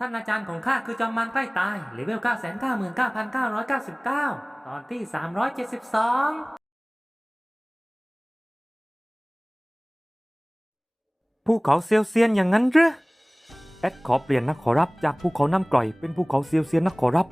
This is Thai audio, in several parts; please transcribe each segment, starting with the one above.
ท่านอาจารย์ของข้าคือจอมมารใกล้ตายเลเวล 999,999 ตอนที่ 372 ภูเขาเซียวเซียนอย่างนั้นหรือแอดขอเปลี่ยนนักขอรับจากภูเขาน้ำกร่อยเป็นภูเขาเซียวเซียนนักขอรับ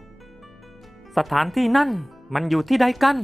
สถานที่นั่นมันอยู่ที่ใดกัน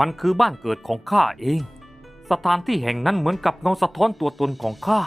มันคือบ้านเกิดของข้าเอง สถานที่แห่งนั้นเหมือนกับเงาสะท้อนตัวตนของข้า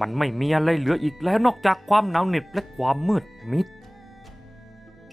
มันไม่มีอะไรเหลืออีกแล้วนอกจากความหนาวเหน็บและความมืดมิด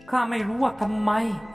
ข้าไม่รู้ว่าทำไม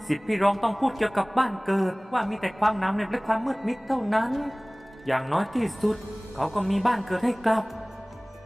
สิทธิพี่รองต้องพูดเกี่ยวกับบ้านเกิด ว่ามีแต่ความหนาวเหน็บและความมืดมิดเท่านั้น อย่างน้อยที่สุด เขาก็มีบ้านเกิดให้กลับ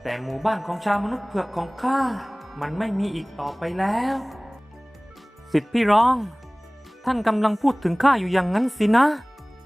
แต่หมู่บ้านของชาวมนุษย์เผือกของข้ามันไม่มีอีกต่อไปแล้ว สิทธิพี่รอง ท่านกำลังพูดถึงข้าอยู่อย่างนั้นสินะ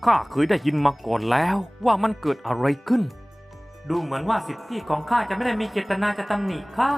ข้าเคยได้ยินมาก่อนแล้วว่ามันเกิดอะไรขึ้น ดูเหมือนว่าสิทธิพี่ของข้าจะไม่ได้มีเจตนาจะตำหนิข้า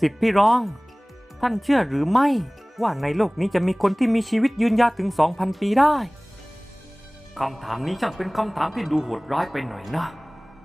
สิทธิพี่รอง ท่านเชื่อหรือไม่ว่าในโลกนี้จะมีคนที่มีชีวิตยืนยาวถึง 2,000 ปีได้ คำถามนี้ช่างเป็นคำถามที่ดูโหดร้ายไปหน่อยนะ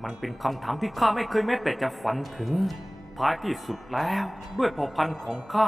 มันเป็นคำถามที่ข้าไม่เคยแม้แต่จะฝันถึง ท้ายที่สุดแล้ว ด้วยเผ่าพันธุ์ของข้า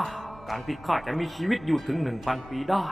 การที่ข้าจะมีชีวิตอยู่ถึง 1,000 ปีได้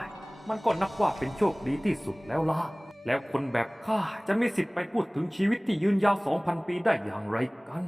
มันก็นับว่าเป็นโชคดีที่สุดแล้วล่ะ แล้วคนแบบข้าจะมีสิทธิ์ไปพูดถึงชีวิตที่ยืนยาว2,000ปีได้อย่างไรกัน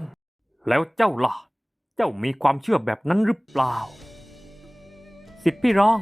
แล้วเจ้าล่ะ เจ้ามีความเชื่อแบบนั้นหรือเปล่า สิทธิพี่รอง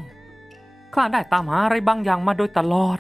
ข้าได้ตามหาอะไรบางอย่างมาโดยตลอด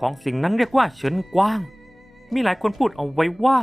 ของสิ่งนั้นเรียกว่าเฉินกวาง มีหลายคนพูดเอาไว้ว่า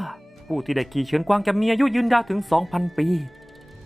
ผู้ที่ได้ขี่เฉินกวางจะมีอายุยืนยาวถึง 2,000 ปี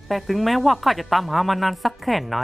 แต่ถึงแม้ว่าข้าจะตามหามานานสักแค่ไหน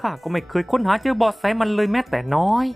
ข้าก็ไม่เคยค้นหาเจอเบาะแสมันเลยแม้แต่น้อย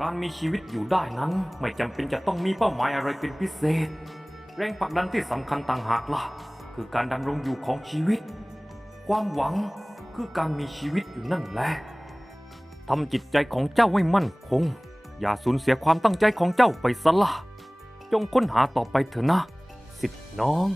การมีชีวิตอยู่ได้นั้นไม่จำเป็นจะต้องมีเป้าหมายอะไรเป็นพิเศษ แรงผลักดันที่สำคัญต่างหากล่ะ คือการดำรงอยู่ของชีวิต ความหวังคือการมีชีวิตอยู่นั่นแหละทำจิตใจของเจ้าให้มั่นคง อย่าสูญเสียความตั้งใจของเจ้าไปซะละจงค้นหาต่อไปเถอะนะ สิทธิน้อง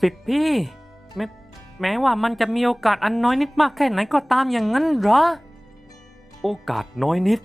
สิทธิพี่แม้แม้ว่ามันจะมีโอกาสอันน้อยนิดมากแค่ไหนก็ตามอย่างนั้นเหรอ โอกาสน้อยนิด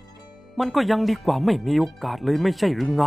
มันก็ยังดีกว่าไม่มีโอกาสเลยไม่ใช่หรือไง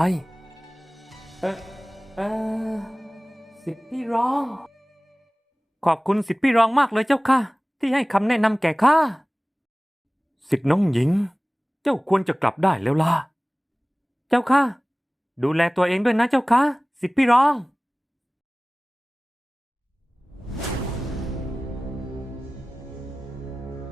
เออเออสิทธิ์พี่รอง ขอบคุณสิทธิ์พี่รองมากเลยเจ้าค่ะ ที่ให้คำแนะนำแก่ข้า สิทธิ์น้องหญิง เจ้าควรจะกลับได้แล้วล่ะ เจ้าค่ะ ดูแลตัวเองด้วยนะเจ้าค่ะ สิทธิ์พี่รอง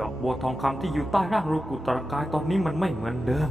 ดอกบัวทองคำที่อยู่ใต้ร่างโลกุตรกายตอนนี้มันไม่เหมือนเดิม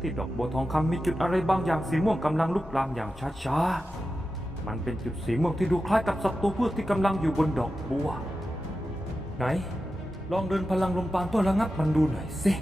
ที่ดอกบัวทองคำมีจุดอะไรบางอย่างสีม่วงกำลังลุกลามอย่างช้าๆ มันเป็นจุดสีม่วงที่ดูคล้ายกับศัตรูพืชที่กำลังอยู่บนดอกบัว ไหน ลองเดินพลังลมปานเพื่อระงับมันดูหน่อยสิ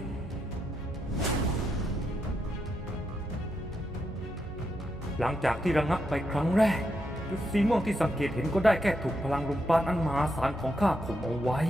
หลังจากที่ระงับไปครั้งแรก จุดสีม่วงที่สังเกตเห็นก็ได้แค่ถูกพลังลมปานอันมหาศาลของข้าข่มเอาไว้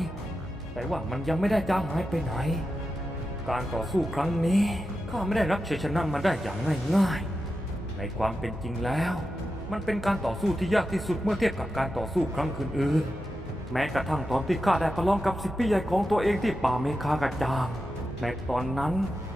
แต่ว่ามันยังไม่ได้จางหายไปไหน การต่อสู้ครั้งนี้ ข้าไม่ได้รับชัยชนะมาได้อย่างง่ายๆ ในความเป็นจริงแล้ว มันเป็นการต่อสู้ที่ยากที่สุดเมื่อเทียบกับการต่อสู้ครั้งอื่นๆ แม้กระทั่งตอนที่ข้าได้ประลองกับสิบพี่ใหญ่ของตัวเองที่ป่าเมคากระจาง ในตอนนั้น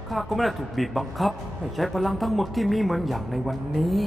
ข้าก็ไม่ได้ถูกบีบบังคับ ให้ใช้พลังทั้งหมดที่มีเหมือนอย่างในวันนี้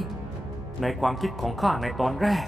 ในความคิดของข้าในตอนแรก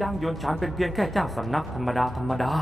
จ้างโยนฉานเป็นเพียงแค่เจ้าสำนักธรรมดาธรรมดา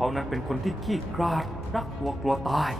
เขานั้นเป็นคนที่ขี้คร้าดรักตัวกลัวตาย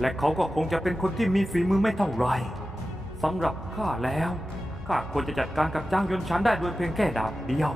และเขาก็คงจะเป็นคนที่มีฝีมือไม่เท่าไหรสำหรับข้าแล้วข้าควรจะจัดการกับจางยวนฉานได้ด้วยเพียงแค่ดาบเดียว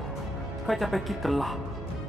ใครจะไปคิดกันล่ะ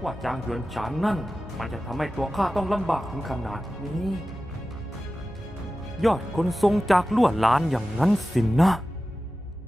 ว่าจางยวนฉานนั่น มันจะทำให้ตัวข้าต้องลำบากถึงขนาดนี้ ยอดคนทรงจากลั่วล้านอย่างนั้นสินนะ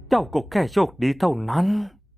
เจ้าก็แค่โชคดีเท่านั้น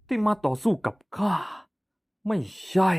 ที่มาต่อสู้กับข้า ไม่ใช่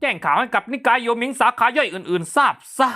แจ้งข่าวให้กับนิกายโยมิงสาขาย่อยอื่นๆ ทราบซะ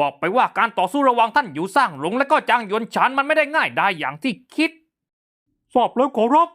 บอกไปว่าการต่อสู้ระหว่างท่านอยู่สร้างหลงและก็จางยวนฉานมันไม่ได้ง่ายได้อย่างที่คิดทราบแล้วขอรับ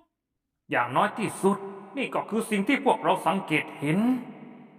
อย่างน้อยที่สุด นี่ก็คือสิ่งที่พวกเราสังเกตเห็น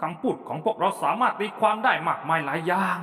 คำพูดของพวกเราสามารถตีความได้มากมายหลายอย่าง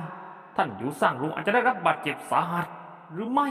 ท่านอยู่สร้างหลงอาจจะได้รับบาดเจ็บสาหัส หรือไม่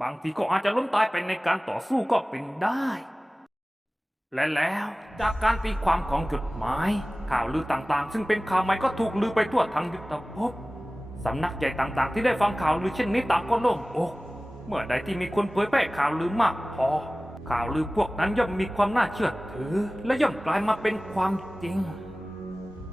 บางทีก็อาจจะล้มตายไปในการต่อสู้ก็เป็นได้ และแล้วจากการตีความของจดหมาย ข่าวลือต่างๆ ซึ่งเป็นข่าวใหม่ก็ถูกลือไปทั่วทั้งยุทธภพสำนักใหญ่ต่างๆ ที่ได้ฟังข่าวลือเช่นนี้ต่างก็โล่งอกเมื่อใดที่มีคนเผยแพร่ข่าวลือมากพอ ข่าวลือพวกนั้นย่อมมีความน่าเชื่อถือ และย่อมกลายมาเป็นความจริง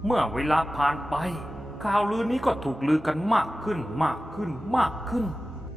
เมื่อเวลาผ่านไป ข่าวลือนี้ก็ถูกลือกันมากขึ้นมากขึ้นมากขึ้น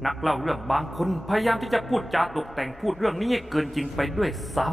นักเล่าเรื่องบางคนพยายามที่จะพูดจาตกแต่งพูดเรื่องนี้ให้เกินจริงไปด้วยซ้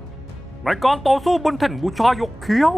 ำในการต่อสู้บนแท่นบูชายกเขียว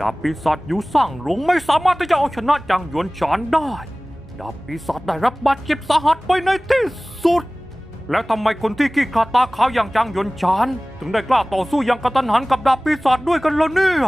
ดาบปีศาจอยู่สร้างหลงไม่สามารถที่จะเอาชนะจางหยวนฉานได้ ดาบปีศาจได้รับบาดเจ็บสาหัสไปในที่สุด แล้วทำไมคนที่ขี้ขาตาขาวอย่างจางหยวนฉาน ถึงได้กล้าต่อสู้อย่างกระตันหันกับดาบปีศาจด้วยกันล่ะเนี่ย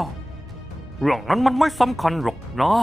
เรื่องนั้นมันไม่สำคัญหรอกนะ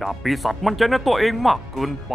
ดาบปีศาจมันใจในตัวเองมากเกินไป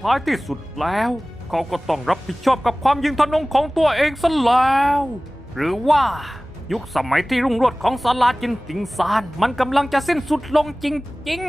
ท้ายที่สุดแล้ว เขาก็ต้องรับผิดชอบกับความยิงทะนงของตัวเองซะแล้ว หรือว่า ยุคสมัยที่รุ่งโรจน์ของศาลาจินติงซาน มันกำลังจะสิ้นสุดลงจริง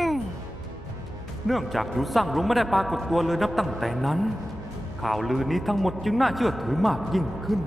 ๆ เนื่องจากอยู่สร้างลงไม่ได้ปรากฏตัวเลยนับตั้งแต่นั้น ข่าวลือนี้ทั้งหมดจึงน่าเชื่อถือมากยิ่งขึ้น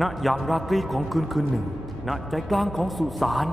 ณยามราตรีของคืนคืนหนึ่งณใจกลางของสุสาน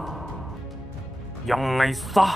ยังไงซะ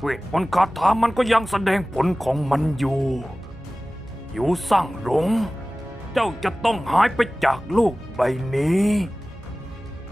เวทมนต์คาถามันก็ยังแสดงผลของมันอยู่ อยู่สร้างหลง เจ้าจะต้องหายไปจากโลกใบนี้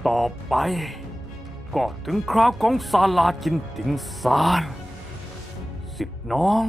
ต่อไป ก็ถึงคราวของศาลาจินติงซานสิทธิน้อง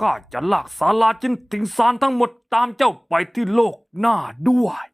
ข้าจะลากศาลาจินติงซานทั้งหมดตามเจ้าไปที่โลกหน้าด้วย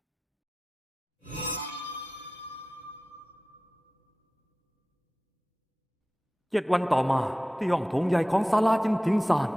เจ็ดวันต่อมาที่ห้องโถงใหญ่ของศาลาจินถิงซาน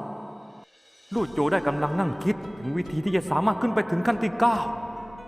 ลู่โจได้กำลังนั่งคิด ถึงวิธีที่จะสามารถขึ้นไปถึงขั้นที่เก้า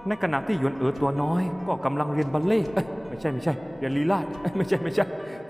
ในขณะที่หยวนเอ๋อตัวน้อย ก็กำลังเรียนบัลเล่ต์เอ้ยไม่ใช่ไม่ใช่เรียนลีลาดไม่ใช่ไม่ใช่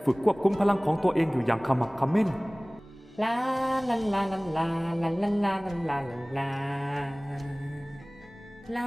ฝึกควบคุมพลังของตัวเองอยู่อย่างขมักขม้นลาลาลาลาลาลาลาลาลาลาลาลาลา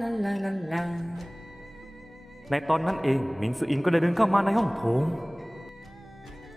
ลาลาลาลาในตอนนั้นเองหมิงซืออิงก็ได้เดินเข้ามาในห้องโถง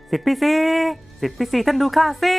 สิทธิ์พี่ซีสิทธิ์พี่ซีท่านดูข้าสิ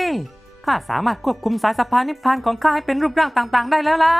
ข้าสามารถควบคุมสายสะพานนิพพานของข้าให้เป็นรูปร่างต่างๆ ได้แล้วล่ะ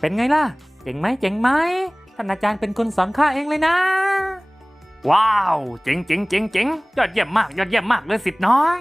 เป็นไงล่ะ เจ๋งไหมเจ๋งไหมท่านอาจารย์เป็นคนสอนข้าเองเลยนะ ว้าว เจ๋งเจ๋งเจ๋งเจ๋งยอดเยี่ยมมากยอดเยี่ยมมากเลยสิทธิ์น้อย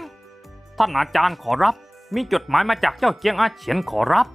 ท่านอาจารย์ขอรับ มีจดหมายมาจากเจ้าเจียงอาเฉียนขอรับ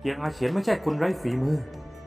เจียงอาเฉียนไม่ใช่คนไร้ฝีมือ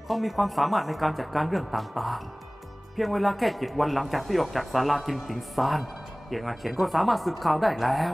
เขามีความสามารถในการจัดการเรื่องต่างๆ เพียงเวลาแค่เจ็ดวันหลังจากที่ออกจากศาลาจินติงซานเจียงอาเฉียนก็สามารถสืบข่าวได้แล้ว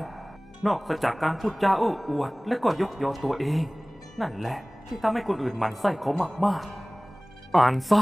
นอกจากการพูดจาโอ้อวด และก็ยกยอตัวเอง นั่นแหละที่ทำให้คนอื่นหมั่นไส้เขามากๆ อ่านซะ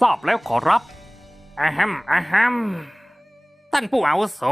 ทราบแล้วขอรับอะฮัมอะฮัมท่านผู้อาวุโส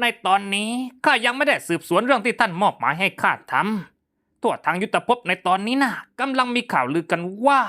ในตอนนี้ข้ายังไม่ได้สืบสวนเรื่องที่ท่านมอบหมายให้ข้าทำทั่วทางยุทธภพในตอนนี้นะกำลังมีข่าวลือกันว่า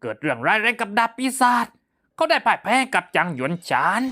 เกิดเรื่องร้ายแรงกับดาบปีศาจเขาได้พ่ายแพ้กับจางหยวนฉาน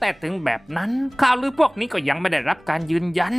แต่ถึงแบบนั้นข่าวลือพวกนี้ก็ยังไม่ได้รับการยืนยัน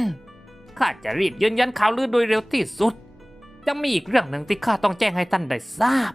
ข้าจะรีบยืนยันข่าวลือโดยเร็วที่สุด จะมีอีกเรื่องหนึ่งที่ข้าต้องแจ้งให้ท่านได้ทราบ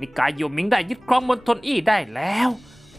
นิกายโยมิงได้ยึดครองมณฑลอี้ได้แล้ว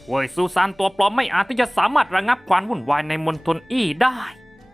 เว่ยซูซานตัวปลอมไม่อาจที่จะสามารถระงับความวุ่นวายในมณฑลอี้ได้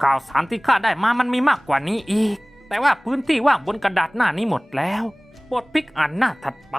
ข่าวสารที่ข้าได้มามันมีมากกว่านี้อีก แต่ว่าพื้นที่ว่างบนกระดาษหน้านี้หมดแล้วโปรดพลิกอ่านหน้าถัดไป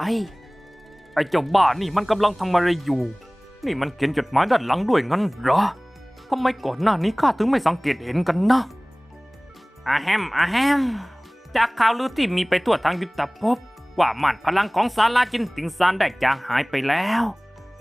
ไอ้เจ้าบ้านี่มันกำลังทำอะไรอยู่ นี่มันเขียนจดหมายด้านหลังด้วยงั้นเหรอทำไมก่อนหน้านี้ข้าถึงไม่สังเกตเห็นกันนะอาแฮมอาแฮม จากข่าวลือที่มีไปทั่วทางยุทธภพว่ามันพลังของซาลาจินติงซานได้จางหายไปแล้ว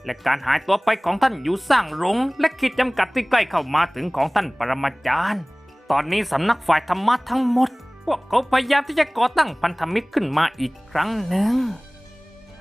และการหายตัวไปของท่านอยู่สร้างหลงและขีดจำกัดที่ใกล้เข้ามาถึงของท่านปรมาจารย์ ตอนนี้สำนักฝ่ายธรรมะทั้งหมด พวกเขาพยายามที่จะก่อตั้งพันธมิตรขึ้นมาอีกครั้งหนึ่ง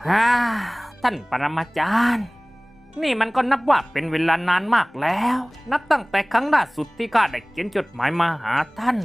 ฮ่าท่านปรมาจารย์ นี่มันก็นับว่าเป็นเวลานานมากแล้ว นับตั้งแต่ครั้งล่าสุดที่ข้าได้เขียนจดหมายมาหาท่าน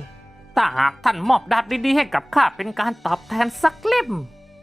ถ้าหากท่านมอบดาบดีๆให้กับข้าเป็นการตอบแทนสักเล่ม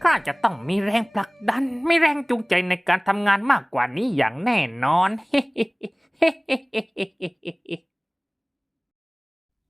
ข้าจะต้องมีแรงผลักดันไม่แรงจูงใจในการทำงานมากกว่านี้อย่างแน่นอน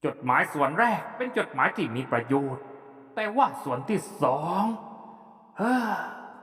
จดหมายส่วนแรกเป็นจดหมายที่มีประโยชน์ แต่ว่าส่วนที่สอง เฮ้อ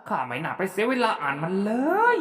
ข้าไม่น่าไปเสียเวลาอ่านมันเลย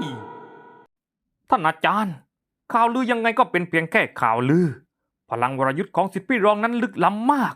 ท่านอาจารย์ ข่าวลือยังไงก็เป็นเพียงแค่ข่าวลือ พลังวรยุทธ์ของสิทธิพี่รองนั้นลึกล้ำมาก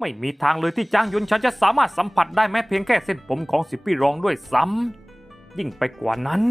ไม่มีทางเลยที่จ้างยุนฉันจะสามารถสัมผัสได้แม้เพียงแค่เส้นผมของสิบพี่รองด้วยซ้ำยิ่งไปกว่านั้น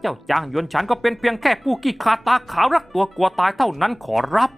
เจ้าจ้างยนฉันก็เป็นเพียงแค่ผู้ขี้ขาตาขาวรักตัวกลัวตายเท่านั้นขอรับ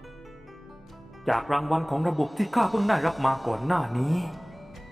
จากรางวัลของระบบที่ข้าเพิ่งได้รับมาก่อนหน้านี้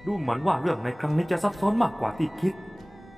ดูเหมือนว่าเรื่องในครั้งนี้จะซับซ้อนมากกว่าที่คิด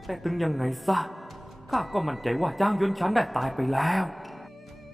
แต่ถึงยังไงซะ ข้าก็มั่นใจว่าจ้างยนฉันได้ตายไปแล้ว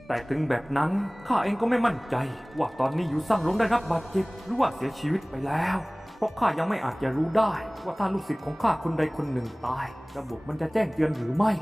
แต่ถึงแบบนั้นข้าเองก็ไม่มั่นใจว่าตอนนี้อยู่สร้างลงได้รับบาดเจ็บหรือว่าเสียชีวิตไปแล้ว เพราะข้ายังไม่อาจจะรู้ได้ ว่าถ้าลูกศิษย์ของข้าคนใดคนหนึ่งตาย ระบบมันจะแจ้งเตือนหรือไม่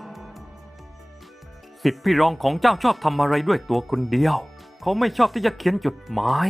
สิทธิพี่รองของเจ้าชอบทำอะไรด้วยตัวคนเดียว เขาไม่ชอบที่จะเขียนจดหมาย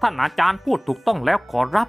ท่านอาจารย์พูดถูกต้องแล้วขอรับ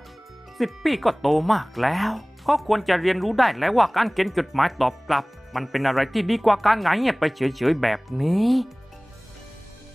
สิทธิพี่ก็โตมากแล้วเขาควรจะเรียนรู้ได้แล้วว่าการเขียนจดหมายตอบกลับ มันเป็นอะไรที่ดีกว่าการหงายเงียบไปเฉยๆแบบนี้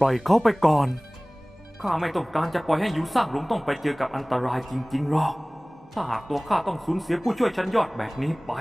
ปล่อยเขาไปก่อน ข้าไม่ต้องการจะปล่อยให้ยูสร้างหลงต้องไปเจอกับอันตรายจริงๆหรอก ถ้าหากตัวข้าต้องสูญเสียผู้ช่วยชั้นยอดแบบนี้ไป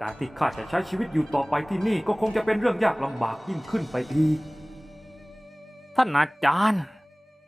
การที่ข้าจะใช้ชีวิตอยู่ต่อไปที่นี่ก็คงจะเป็นเรื่องยากลำบากยิ่งขึ้นไปอีก ท่านอาจารย์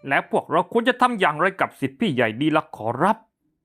แล้วพวกเราควรจะทำอย่างไรกับสิทธิพี่ใหญ่ดีละขอรับ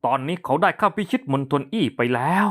ตอนนี้เขาได้เข้าพิชิตมณฑลอี้ไปแล้ว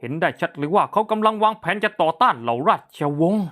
เห็นได้ชัดเลยว่าเขากำลังวางแผนจะต่อต้านเหล่าราชวงศ์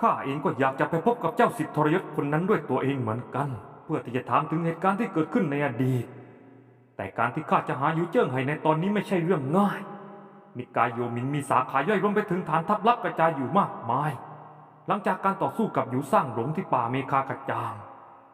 ข้าเองก็อยากจะไปพบกับเจ้าสิทธิทรยศคนนั้นด้วยตัวเองเหมือนกัน เพื่อที่จะถามถึงเหตุการณ์ที่เกิดขึ้นในอดีต แต่การที่ข้าจะหาอยู่เจิ้งไห้ในตอนนี้ไม่ใช่เรื่องง่าย นิกายโยมินมีสาขาย่อยรวมไปถึงฐานทัพลับกระจายอยู่มากมาย หลังจากการต่อสู้กับหยูสร้างหลงที่ป่าเมคากระจาง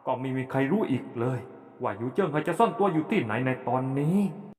ก็ไม่มีใครรู้อีกเลย ว่าหยูเจิ้งไห้จะซ่อนตัวอยู่ที่ไหนในตอนนี้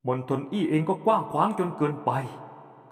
มณฑลอี้เองก็กว้างขวางจนเกินไป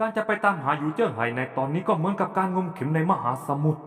การจะไปตามหาหยูเจิ้งไห้ในตอนนี้ก็เหมือนกับการงมเข็มในมหาสมุทร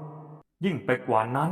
ยิ่งไปกว่านั้น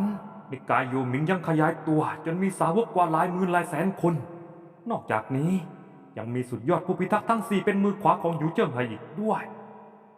นิกายโยมิงยังขยายตัว จนมีสาวกกว่าหลายหมื่นหลายแสนคน นอกจากนี้ยังมีสุดยอดผู้พิทักษ์ทั้งสี่เป็นมือขวาของหยูเจิ้งไห่อีกด้วย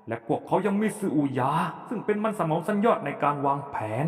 และพวกเขายังมีซืออูยา ซึ่งเป็นมันสมองสัญญอดในการวางแผน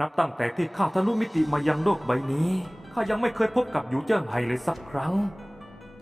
นับตั้งแต่ที่ข้าทะลุมิติมายังโลกใบนี้ข้ายังไม่เคยพบกับหยูเจิ้งไห่เลยสักครั้ง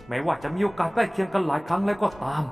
แม้ว่าจะมีโอกาสใกล้เคียงกันหลายครั้งแล้วก็ตาม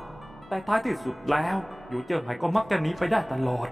แต่ท้ายที่สุดแล้วหยูเจิ้งไห่ก็มักจะหนีไปได้ตลอด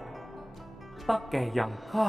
ตาแก่อย่างข้า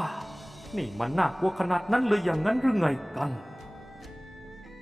นี่มันน่ากลัวขนาดนั้นเลยอย่างนั้นหรือไงกัน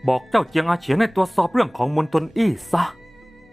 บอกเจ้าเจียงอาเฉียนในตรวจสอบเรื่องของมณฑลอี้ซะ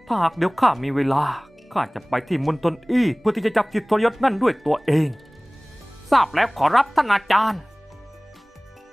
ถ้าหากเดี๋ยวข้ามีเวลาข้าจะไปที่มณฑลอี้เพื่อที่จะจับจิตทรยศนั่นด้วยตัวเอง ทราบแล้วขอรับท่านอาจารย์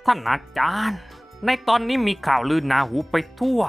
ท่านอาจารย์ ในตอนนี้มีข่าวลือหนาหูไปทั่ว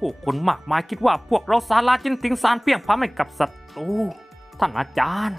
ผู้คนมากมายคิดว่าพวกเราสาลาจินติงสารเพียงพร้ำให้กับศัตรูท่านอาจารย์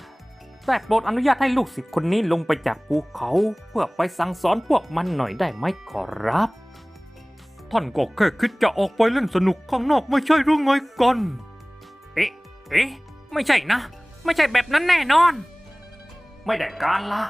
ได้โปรดอนุญาตให้ลูกศิษย์คนนี้ลงไปจากภูเขา เพื่อไปสั่งสอนพวกมันหน่อยได้ไหมขอรับ ท่านก็แค่คิดจะออกไปเล่นสนุกข้างนอกไม่ใช่หรือไงกัน เอ๊ะ เอ๊ะ ไม่ใช่นะ ไม่ใช่แบบนั้นแน่นอน ไม่ได้การละ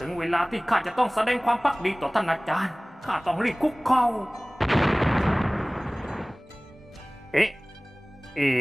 ถึงเวลาที่ข้าจะต้องแสดงความพักดีต่อท่านอาจารย์ ข้าต้องรีบคุกเข่า เอ๊ะ เอ๊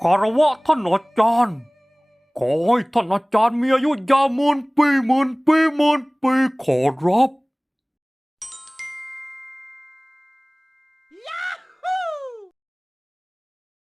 คารวะท่านอาจารย์ ขอให้ท่านอาจารย์มีอายุยาวหมื่นปีหมื่นปีหมื่นปีขอรับ